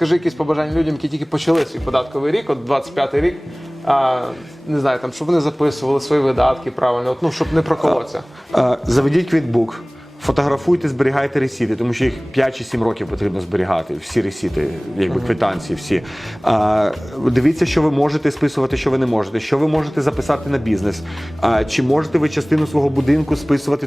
скажи якісь побажання людям, які тільки почали свій податковий рік, от 25-й рік. А, не знаю, там, щоб вони записували свої видатки правильно, от, ну, щоб не проколоться. Е, Заведіть квітбук, фотографуйте, зберігайте ресіти, тому що їх 5 чи 7 років потрібно зберігати. Всі ресіти, якби квитанції, всі. Е, Дивіться, що ви можете списувати, що ви не можете, що ви можете записати на бізнес. Е, Чи можете ви частину свого будинку списувати,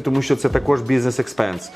тому що це також бізнес експенс.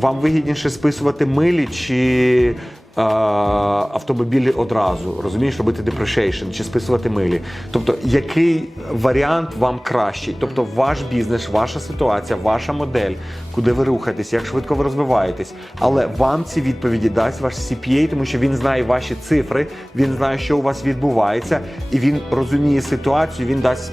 Вам вигідніше списувати милі чи. Автомобілі одразу розумієш, робити depreciation чи списувати милі. Тобто, який варіант вам кращий? Тобто, ваш бізнес, ваша ситуація, ваша модель, куди ви рухаєтесь, як швидко ви розвиваєтесь. Але вам ці відповіді дасть ваш CPA, тому що він знає ваші цифри, він знає, що у вас відбувається, і він розуміє ситуацію. Він дасть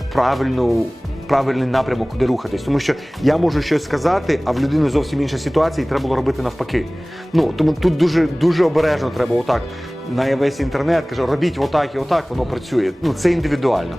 правильну правильний напрямок, куди рухатись. Тому що я можу щось сказати, а в людини зовсім інша ситуація, і треба було робити навпаки. Ну тому тут дуже дуже обережно треба отак на весь інтернет каже, робіть отак і отак, воно працює. Ну це індивідуально.